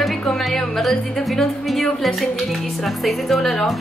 مرحبا بكم معايا مرة جديدة في une autre vidéo في la chaîne ديالي إشراق سيزيد ولا لا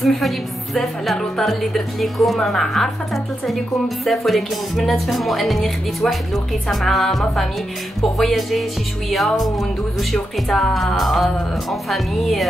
سمحوا لي بزاف على ال retard اللي درت لكم أنا عارفة تعطلت عليكم بزاف ولكن نتمنى تفهموا أنني خديت واحد الوقيتة مع ma famille pour voyager شي شوية وندوزو شي وقيتة en famille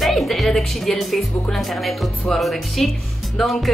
بعيد على داكشي ديال الفيسبوك والإنترنت والتصوير وداكشي. donc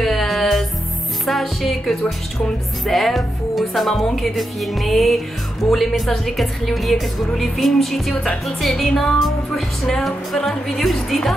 ساشي كو توحشتكم بزاف و سا ما مونكي دو فيلمي و لي ميساج اللي كتخليو ليا كتقولوا لي فين مشيتي وتعطلتي علينا وتوحشنا وفين راه الفيديو جديده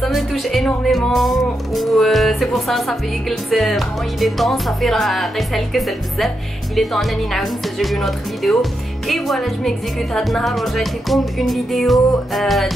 سا مي توش انورميمون و سي بور سا صافي قلت بون يلي طون صافي راه عطيتها الكسل بزاف يلي طون انني نعاود نسجل اون اوتر فيديو اي فوالا جو ميكزيكوت هاد النهار ورجعت لكم بون فيديو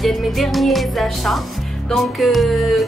ديال مي ديرنيي زاشا دونك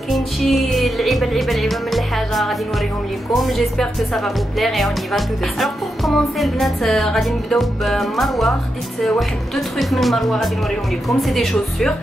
كاين شي لعيبه لعيبه لعيبه من الحاجه غادي نوريهم لكم جيسبر كو سا فا فو بلير اي اون يفا تو دو الوغ بور كومونسي البنات غادي نبداو بمروه خديت واحد دو تروك من مروه غادي نوريهم لكم سي دي شوسور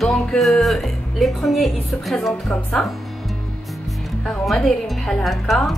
دونك لي بروميير اي سو بريزونت كوم سا ها هما دايرين بحال هكا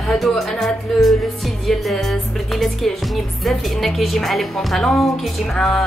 هادو انا هاد لو ستيل ديال السبرديلات كيعجبني بزاف لان كيجي مع لي بونطالون كيجي مع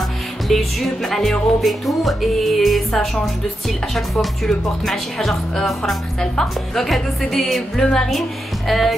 لي جوب مع لي روب اي تو اي سا شونج دو ستيل اشاك فوا تو لو بورت مع شي حاجه اخرى مختلفه دونك هادو سي دي بلو مارين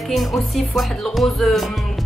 كاين اوسي في واحد الغوز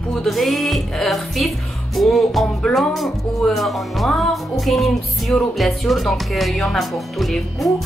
بودري خفيف ou en blanc ou en noir ou كاينين بالسيور وبلا سيور دونك يون بور تو لي غو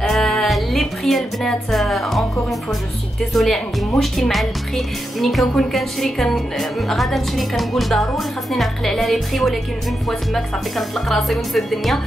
لي بري البنات encore une fois je suis désolée عندي مشكل مع ال prix ملي كنكون كنشري كان غادا نشري كنقول ضروري خاصني نعقل على les prix ولكن une fois تماك صافي كنطلق راسي ونسى الدنيا.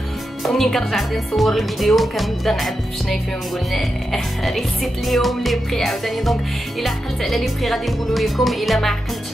ومنين كنرجع غادي نصور الفيديو كنبدا نعد في شنايفي ونقول نسيت اليوم les prix عاوتاني. donc إلا عقلت على les prix غادي نقولوا لكم إلا ما عقلتش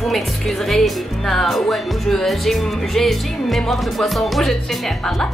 vous m'excuserez. j'ai une mémoire de poisson rouge. عطا الله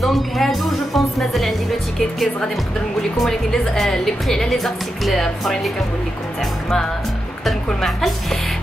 donc هادو je pense مازال عندي le ticket caisse غادي نقدر نقول لكم ولكن les prix على les articles الاخرين اللي كنقول لكم زعما ما نقدر نكون ما عقلتش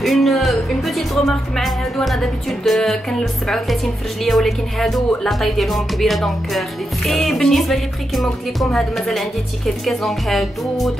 une une petite remarque مع هادو أنا d'habitude كنلبس 37 في رجليا ولكن هادو la taille ديالهم كبيره donc خديت et بالنسبة les prix كيما قلت لكم هادو مازال عندي ticket caisse donc هادو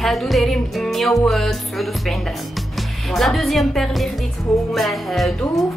هادو دايرين 179 درهم la deuxième paire اللي خديت هما هادو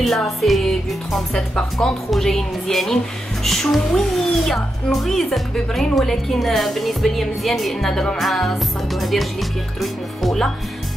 là c'est du 37 par contre وجايين مزيانين شوية نغيزك ببرين ولكن بالنسبة ليا مزيان لأن دابا مع الصهد وهذه رجلي كيقدروا يتنفخوا ولا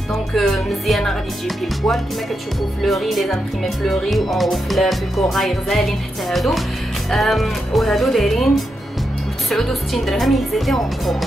donc مزيانه غادي تجي pile poil كما كتشوفوا fleuri les imprimés fleuris و في ال corail غزالين حتى هادو. وهادو دايرين 69 درهم ils étaient en promo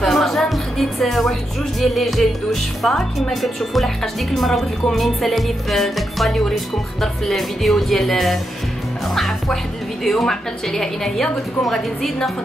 فمرجان خديت واحد جوج ديال les gels douche Fa كما كتشوفوا لحقاش ديك المرة قلت لكم منين سالالي في داك Fa اللي وريتكم خضر في الفيديو ديال عرف واحد الفيديو ما عقلتش عليها اين هي. قلت لكم غادي نزيد ناخذ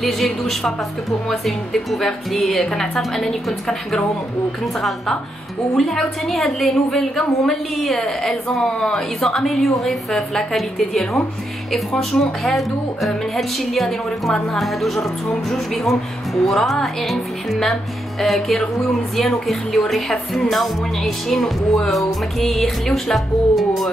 les gels douche Fa parce que pour moi c'est une découverte لي كنعترف أنني كنت كنحقرهم وكنت غلطة. ولا عاوتاني هاد les nouvelles gammes هما اللي ils ont ils ont amélioré في la qualité ديالهم. et franchement هادو من هادشي اللي غادي نوريكم هاد النهار هادو جربتهم بجوج بهم ورائعين في الحمام. كيرغويو مزيان وكيخليو الريحة فنة ومنعشين وما كيخليوش la peau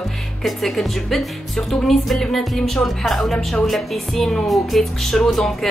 كتجبد. surtout بالنسبة للبنات اللي مشاو للبحر اولا مشاو la piscine وكيتقشروا. donc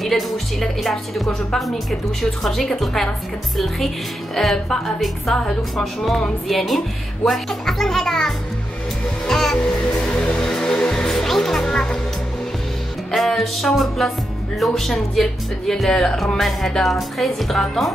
إلا دوشتي الا عرفتي de quoi je parle ملي كدوشي وتخرجي كتلقاي راسك كتسلخي. bah avec ça هادو franchement مزيانين واحد أصلا هذا ال shower plus lotion ديال ديال الرمان هذا très hydratant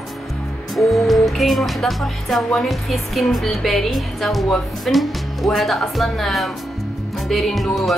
وكاين واحد اخر حتى هو nutri skin بالباري حتى هو فن وهذا أصلا دايرين له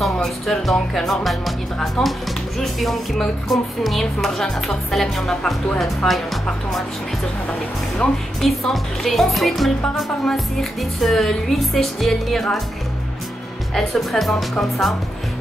100% مويستر دونك نورمالمون هيدراتون جوج بهم كما قلت لكم فنيين في مرجان اسواق السلام يونا بارتو هاد فا يونا بارتو ما غاديش نحتاج نهضر لكم عليهم اي سون جينيو انسويت من البارا فارماسي خديت لويل سيش ديال ليراك elle se présente comme ça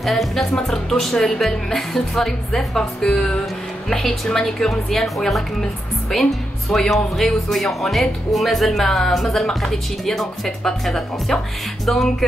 البنات ما تردوش البال الفري بزاف باسكو ما حيتش المانيكور مزيان ويلا كملت التصبين سويون فري و سويون اونيت ومازال ما مازال ما قاديتش يديا دونك فيت با تري اتونسيون دونك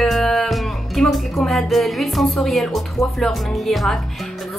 كيما قلت لكم هاد لويل سونسوريال او 3 فلور من ليراك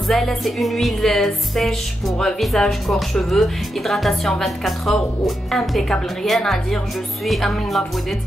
غزاله c'est une huile sèche pour visage corps cheveux hydratation 24 heures et impeccable rien à dire je suis امين لا فوديت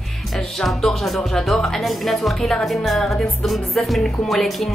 j'adore j'adore j'adore أنا البنات واقيلا غادي غادي نصدم بزاف منكم ولكن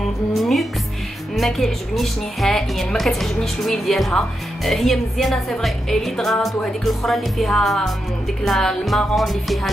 Nuxe ما كيعجبنيش نهائيا ما كتعجبنيش ال huile ديالها هي مزيانه c'est vrai elle hydrate وهذيك الاخرى اللي فيها ديك المارون اللي فيها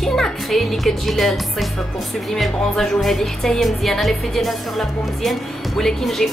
كاين nacré اللي كتجي للصيف pour sublimer ال bronzage وهذه حتى هي مزيانة. l'effet ديالها sur la peau مزيان ولكن j'ai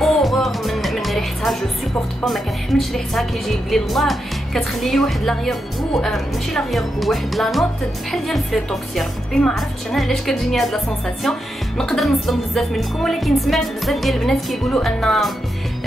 horreur من من ريحتها. je supporte pas ما كنحملش ريحتها. كيجي لي الله كتخلي لي واحد l'arrière-goût ماشي l'arrière-goût واحد la note بحال ديال الفليتوكسير ربي ما عرفتش أنا علاش كتجيني هاد la sensation نقدر نصدم بزاف منكم ولكن سمعت بزاف ديال البنات كيقولوا أن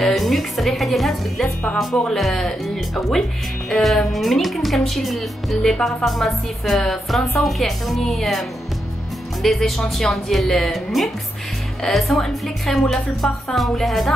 Nuxe الريحه ديالها تبدلات par rapport للأول. ملي كنت كنمشي les parapharmacies في فرنسا وكيعطوني des échantillons ديال Nuxe سواء في الكريم ولا في البارفان ولا هذا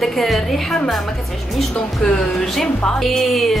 داك الريحة ما, ما كتعجبنيش donc j'aime pas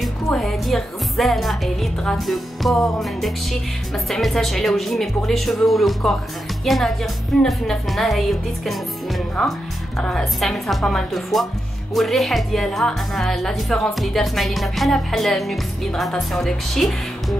et du coup هذه غزاله elle hydrate le corps من داكشي ما استعملتهاش على وجهي mais pour les cheveux و le corps rien à dire فنه فنه فنه هي بديت كنزل منها. راه استعملتها pas mal de fois والريحة ديالها أنا la différence اللي دارت معايا لينا بحالها بحال Nuxe l'hydratation داكشي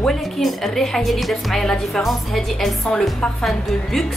ولكن الريحة هي اللي دارت معايا la différence هذه elle sent le parfum de luxe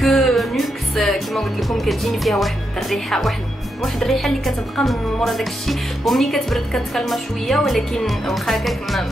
que Nuxe كيما قلت لكم كتجيني فيها واحد الريحة واحد واحد الريحة اللي كتبقى من مورا داكشي ومني كتبرد كتكلمه شوية ولكن واخا هكاك ما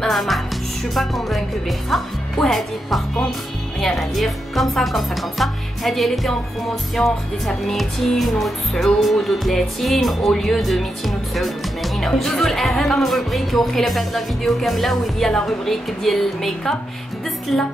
ما عرفتش. je suis pas convaincue بريحتها وهذه par contre rien à dire. Comme ça comme ça comme ça. هذه elle était en promotion خديتها ب 239 au lieu de 289 ندوزو الاهم من rubrique وقيله في هاد la vidéo كامله وهي la rubrique ديال الميك اب دزت la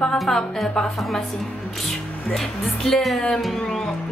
parapharmacie دزت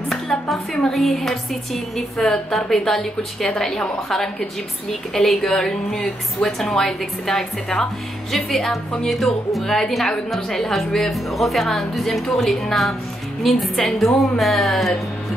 دزت la parfumerie Hair City اللي في الدار البيضاء اللي كلشي كيهضر عليها مؤخرا كتجيب Sleek LA Girl NYX Wet n Wild et cetera et cetera j'ai fait un premier tour وغادي نعاود نرجع لها je vais refaire un deuxième tour لأن منين دزت عندهم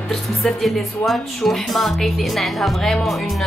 درت بزاف ديال les swatchs وحماقيت لأن عندها vraiment une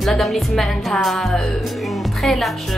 la dame اللي تما عندها une très large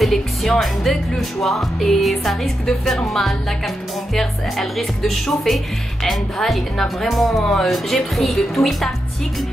sélection عندك لو شوا et ça risque de faire mal la carte bancaire elle risque de chauffer عندها لان فريمون j'ai pris de 8 articles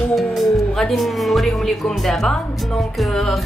وغادي نوريهم لكم دابا دونك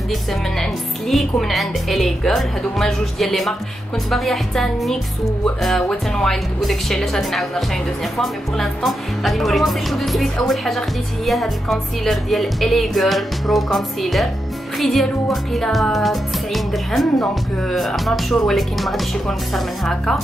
خديت من عند سليك ومن عند اليغر هادو هما جوج ديال لي مارك كنت باغيه حتى نيكس و واتن وايلد وداكشي علاش غادي نعاود نرجع دوزيام فوا مي بور لانستون غادي نوريكم دو سويت اول حاجه خديت هي هاد الكونسيلر ديال اليغر برو كونسيلر ال prix ديالو واقيلا 90 درهم donc I'm not sure ولكن ما غاديش يكون أكثر من هكا.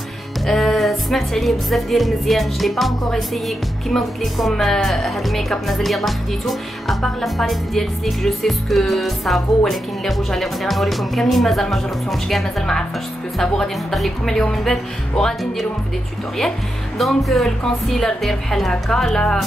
أه سمعت عليه بزاف ديال مزيان je l'ai pas encore essayé كيما قلت لكم هاد الميك أب مازال يلاه خديتو. à part la palette ديال Sleek je sais ce que ça vaut ولكن les rouges اللي غادي غنوريكم كاملين. مازال ما جربتهمش كاع مازال ما عارفاش ce que ça vaut غادي نهضر لكم عليهم من بعد وغادي نديرهم في des tutoriels donc ال concealer داير بحال هكا لا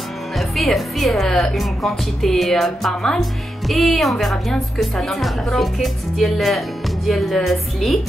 فيه فيه une quantité pas mal et on verra bien ce que ça donne par la broquette ديال ديال سليك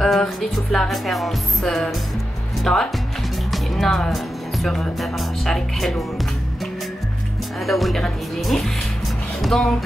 خديتو في لا ريفيرونس دارك لان بيان سور دابا شعري كحل هذا هو اللي غادي يجيني دونك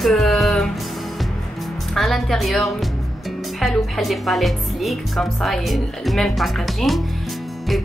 على الانتيريور بحالو بحال لي باليت سليك كوم سا الميم باكاجين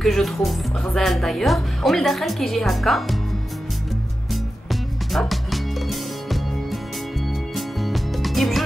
que je trouve غزال d'ailleurs ومن الداخل كيجي هكا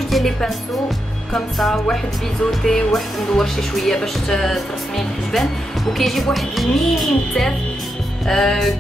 جوج ديال les pinceaux comme ça واحد biseauté وواحد مدور شي شوية باش ترسمي الحجبان وكيجيب واحد الميني تاف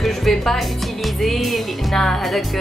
que je vais pas utiliser لأن هذاك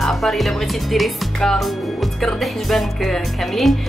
à part إلا بغيتي ديري سكر وتكردي حجبانك كاملين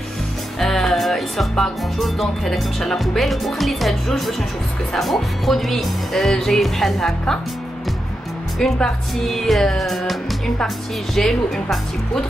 il sert pas à grand-chose دونك هذاك مشى la poubelle وخليت هاد الجوج باش نشوف ce que ça vaut produit جاي بحال هكا. Partie euh, une partie gel ou une partie poudre.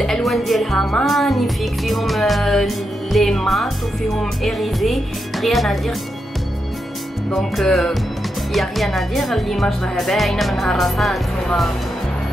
الألوان ديالها magnifiques فيهم les mats وفيهم irisés. rien à dire donc y a rien à dire l'image راها باينه منها الراسها نتوما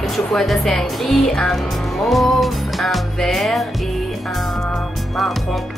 كتشوفوا هذا c'est un gris un mauve un vert et un marron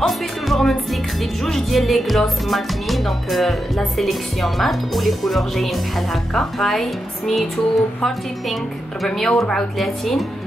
Ensuite, toujours من Sleek خديت جوج ديال les gloss Matte Me donc la sélection mat و les couleurs جايين بحال هكا هاي سميتو Party Pink 434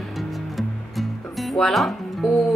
فوالا و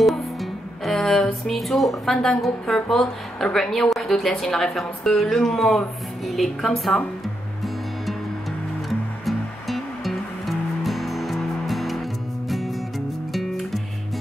سميتو فاندانغو بيربل 431 لا ريفيرونس لو موف il est comme ça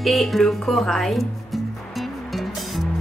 et le corail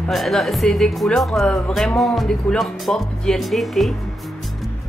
voilà, c'est des couleurs euh, vraiment des couleurs pop ديال l'été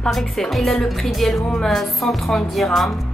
par excellence il a le prix ديالهم 130 dirhams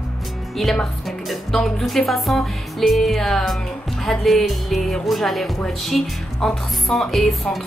il est marfne donc de toutes les façons les euh, les, les rouges à lèvres هادشي entre 100 et 130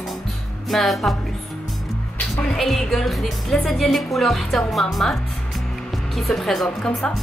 mais pas plus من Elegel خديت ثلاثه ديال لي كولور حتى هما مات qui se présentent comme ça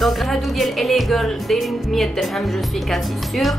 دونك هادو ديال الي جيرل دايرين 100 درهم جو سوي كاسي سور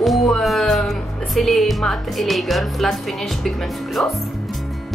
و سي لي مات الي جيرل فلات فينيش بيجمنت جلوس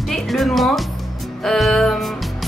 جي لو موف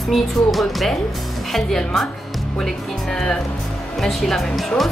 سميتو روبيل بحال ديال ماك ولكن ماشي لا ميم شوز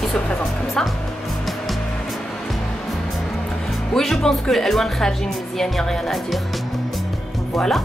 qui se présente comme ça oui je pense que الالوان خارجين مزيان يا rien à dire voilà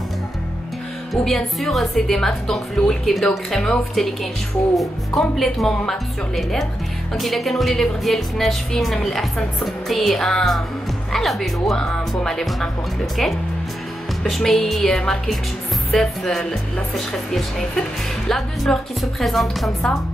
ou bien sûr c'est des mats donc في الاول كيبداو كريمو وفي التالي كينشفوا كومبليتوم مات سور لي ليفر دونك الا كانوا لي ليفر ديالك ناشفين من الاحسن تسبقي ان على بيلو ان بوم على ليفر نيمبورط لوكيل باش ما يماركيلكش بزاف لا سيشريس ديال شنايفك لا دوزيام كي سو بريزونت كوم سا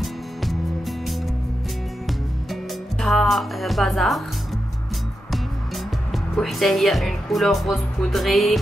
ها بازار وحتى هي اون كولور روز بودري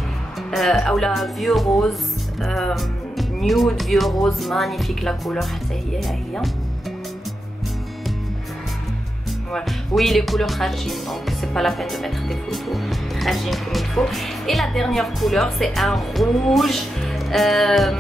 اولا فيو روز nude vieux rose magnifique la couleur voilà. oui les couleurs khajin donc c'est pas la peine de mettre des photos khajin comme il faut et la dernière couleur c'est un rouge euh,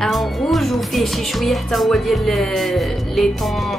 un rouge ou fait شويه حتى هو ديال les tons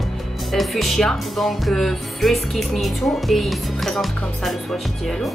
euh, fuchsia donc euh, frisky smitou et il se présente comme ça le swatch diallo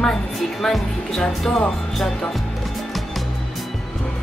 magnifique, magnifique, j'adore, j'adore.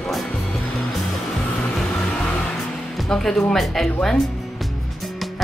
Voilà. دونك هادو هما الالوان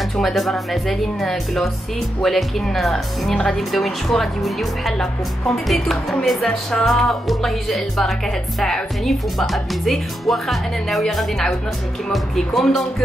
هانتوما دابا راه مازالين glossy ولكن منين غادي يبداو ينشفوا غادي يوليو بحال la pop comme c'était tout pour mes achats والله يجعل البركه هاد الساعة عاوتاني فو با ابوزي واخا أنا ناويه غادي نعاود نخدم كيما قلت لكم دونك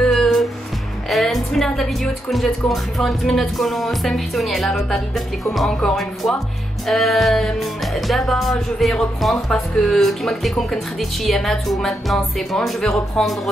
نتمنى هذا الفيديو تكون جاتكم خفيفة. ونتمنى تكونوا سامحتوني على ال retard اللي درت لكم encore une fois d'abord je vais reprendre parce que كما قلت لكم كنت خديت شي ايامات و maintenant c'est bon. Je vais reprendre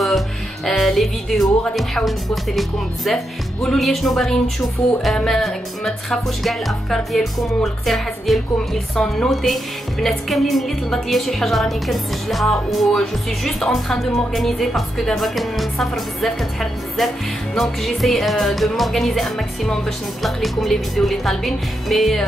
les vidéos. غادي نحاول ن poster لكم بزاف قولوا لي شنو باغيين تشوفوا ما ما تخافوش كاع الافكار ديالكم والاقتراحات ديالكم ils sont notés. البنات كاملين اللي طلبت ليا شي حاجة راني كنسجلها و je suis juste en train de m'organiser parce que دابا كنسافر بزاف كنتحرك بزاف donc j'essaie de m'organiser un maximum باش نطلق لكم les vidéos اللي طالبين mais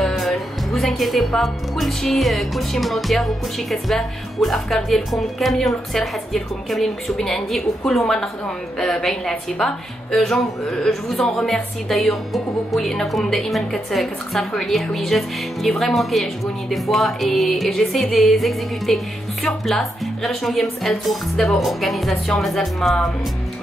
vous inquiétez pas كلشي كلشي م noté وكلشي كتباه والأفكار ديالكم كاملين والاقتراحات ديالكم كاملين مكتوبين عندي وكلهم ناخذهم بعين الاعتبار جو فوز اون ريميرسي دايوغ بوكو بوكو لأنكم دائما كتقترحوا عليا حويجات اللي فريمون كيعجبوني دي فوا اي جيسي دي زيكزيكوتي سور بلاص غير شنو هي مسألة وقت؟ دابا اورغانيزاسيون مازال ما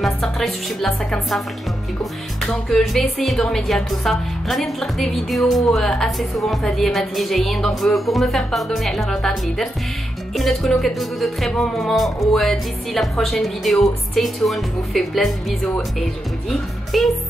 ما استقريتش في شي بلاصه كنسافر كما قلت لكم دونك جو في اسيي دو ريميدي تو سا غادي نطلق دي فيديو اسي سوفون في هاد الايامات اللي جايين دونك بور مو فير باردوني على الروطار اللي درت نتمنى تكونوا كدوزو دو تري بون مومون و ديسي لا بروشين فيديو stay tuned je vous fais plein de bisous et je vous dis peace